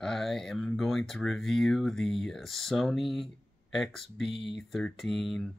I am going to review the Sony XB13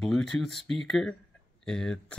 Bluetooth speaker. It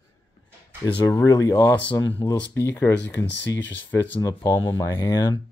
is a really awesome little speaker. As you can see, it just fits in the palm of my hand.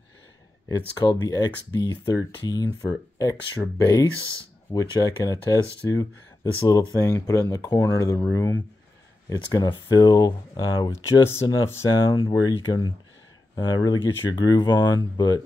It's called the XB13 for extra bass, which I can attest to. This little thing, put it in the corner of the room. It's going to fill uh, with just enough sound where you can uh, really get your groove on, but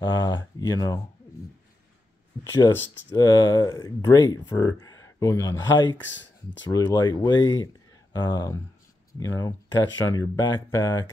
uh, you know, just uh, great for going on hikes. It's really lightweight. Um, you know, attached on your backpack,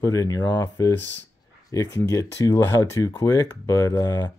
put in your office. It can get too loud too quick, but uh,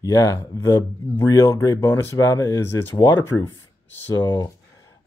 yeah, the real great bonus about it is it's waterproof. So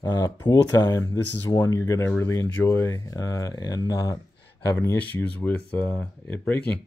uh, pool time, this is one you're gonna really enjoy uh, and not have any issues with uh, it breaking.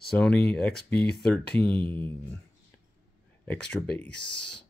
Sony XB13 extra bass.